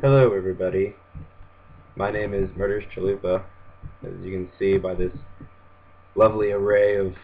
Hello everybody, my name is Murders Chalupa, as you can see by this lovely array of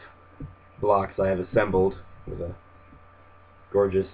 blocks I have assembled with a gorgeous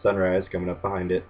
sunrise coming up behind it.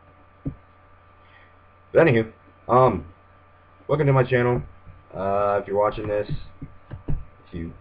But anywho, um, welcome to my channel, uh, if you're watching this, if you,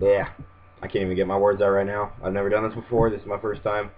yeah, I can't even get my words out right now, I've never done this before, this is my first time,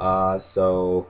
uh, so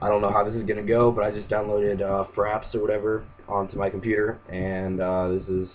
I don't know how this is going to go, but I just downloaded uh, Fraps or whatever onto my computer, and uh, this is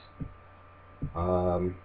um,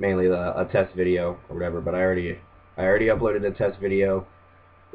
mainly the, a test video or whatever. But I already I already uploaded a test video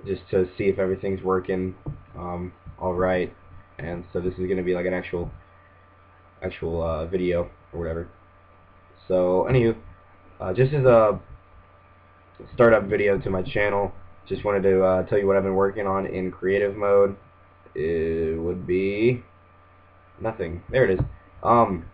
just to see if everything's working um, all right, and so this is going to be like an actual actual uh, video or whatever. So anywho, uh, just as a startup video to my channel. Just wanted to uh, tell you what I've been working on in creative mode. It would be nothing. There it is. Um,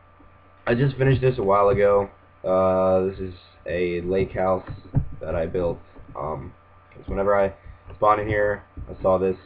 I just finished this a while ago. Uh, this is a lake house that I built. Um, cause whenever I spawned in here, I saw this.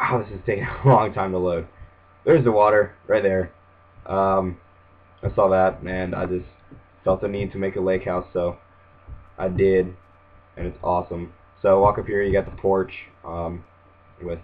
Wow, this is taking a long time to load. There's the water right there. Um, I saw that and I just felt the need to make a lake house, so I did and it's awesome. So walk up here, you got the porch um, with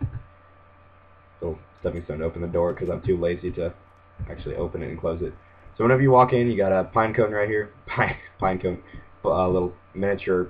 little stepping stone to open the door because I'm too lazy to actually open it and close it. So whenever you walk in, you got a pine cone right here, pine pine cone, a little miniature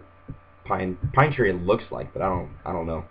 pine pine tree. It looks like, but I don't I don't know.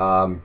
Um,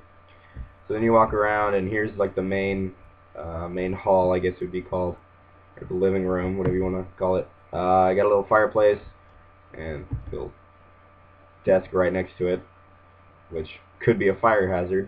so then you walk around, and here's like the main uh, main hall, I guess it would be called, or the living room, whatever you want to call it. Uh, I got a little fireplace and little desk right next to it, which could be a fire hazard.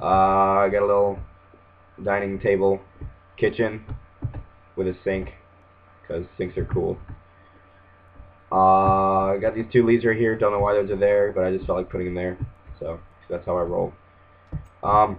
Uh, I got a little dining table, kitchen with a sink, because sinks are cool. Uh, I got these two leads right here. Don't know why those are there, but I just felt like putting them there. So that's how I roll. Um,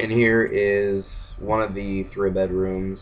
and here is one of the three bedrooms,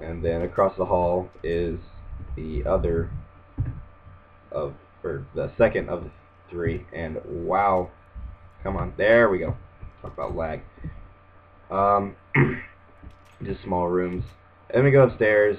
and then across the hall is the other of or the second of the three, and wow, come on, there we go. Talk about lag. Um, just small rooms. Then we go upstairs.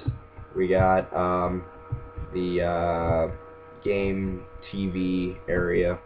We got um, the uh, game TV area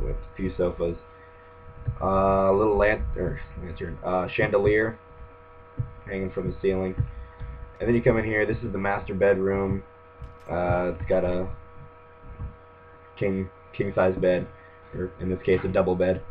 with a few sofas. A uh, little lantern, lantern uh, chandelier hanging from the ceiling. And then you come in here. This is the master bedroom. Uh, it's got a king king size bed, or in this case a double bed,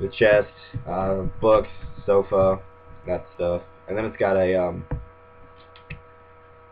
with chest, uh, books, sofa, that stuff, and then it's got a um,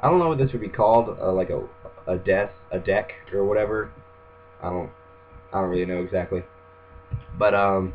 I don't know what this would be called, uh, like a a desk, a deck or whatever. I don't I don't really know exactly, but um,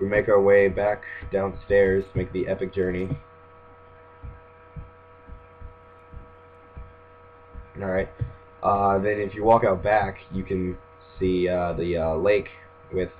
we make our way back downstairs, make the epic journey. Alright. Uh, then if you walk out back, you can see uh, the uh, lake with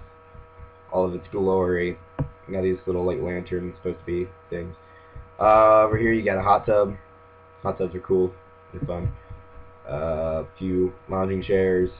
all of its glory. You got these little like lanterns supposed to be things. Uh, over here you got a hot tub. Hot tubs are cool. They're fun. Uh, a few lounging chairs.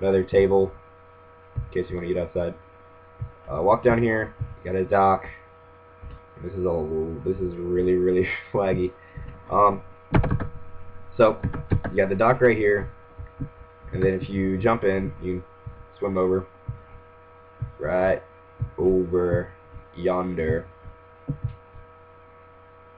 Another table in case you want to eat outside. Uh, walk down here. You got a dock. This is all. This is really really flaggy. Um, so you got the dock right here, and then if you jump in, you swim over right over yonder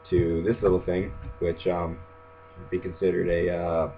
to this little thing, which um, would be considered a uh,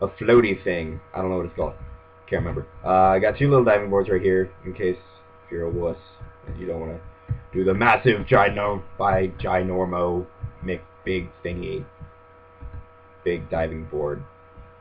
a floaty thing. I don't know what it's called. Can't remember. Uh, I got two little diving boards right here in case if you're a wuss and you don't want to do the massive ginorm by ginormo Mick big thingy big diving board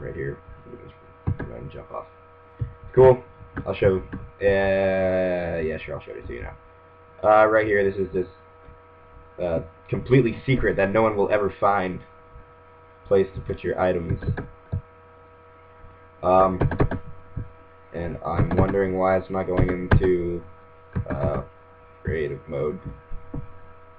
right here. Go ahead and jump off. Cool. I'll show. Uh, yeah, sure. I'll show it to you now. Uh, right here, this is this uh, completely secret that no one will ever find place to put your items. Um, and I'm wondering why it's not going into uh, creative mode.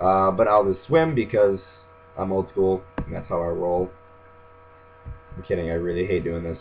Uh, but I'll just swim because I'm old school, and that's how I roll. I'm kidding, I really hate doing this.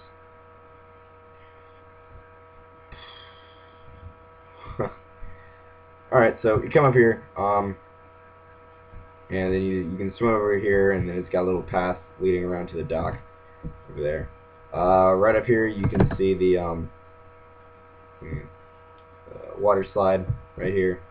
Alright, so you come up here, um, and then you, you can swim over here, and then it's got a little path leading around to the dock over there. Uh, right up here, you can see the um, hmm, uh, water slide right here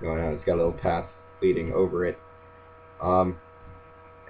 going out. It's got a little path leading over it. Um,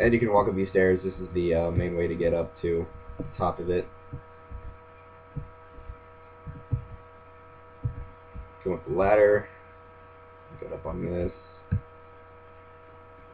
and you can walk up these stairs. This is the uh, main way to get up to the top of it. Go up the ladder, get up on this,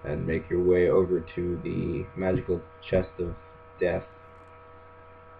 and make your way over to the magical chest of death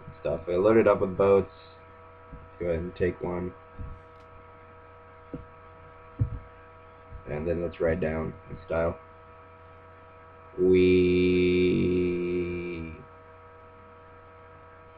and stuff. I loaded up with boats. Go ahead and take one. And then let's ride down in style. We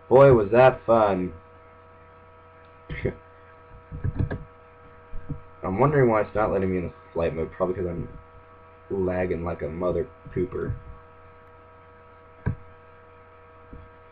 Boy was that fun. I'm wondering why it's not letting me in the flight mode. Probably because I'm lagging like a mother pooper.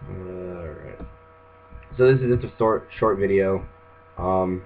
Alright. So this is just a short, short video. Um,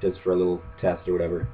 just for a little test or whatever.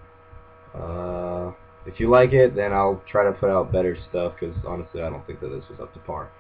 Uh, if you like it, then I'll try to put out better stuff, because honestly I don't think that this was up to par.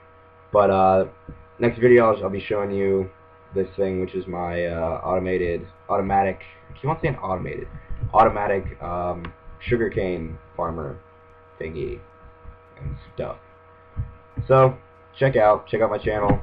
But uh, next video I'll, I'll be showing you this thing, which is my uh, automated, automatic, I keep on saying automated, automatic um, sugarcane farmer thingy and stuff. So, check out, check out my channel,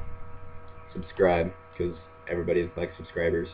subscribe, because everybody likes subscribers.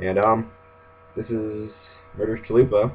And, um, this is Murderous Chalupa,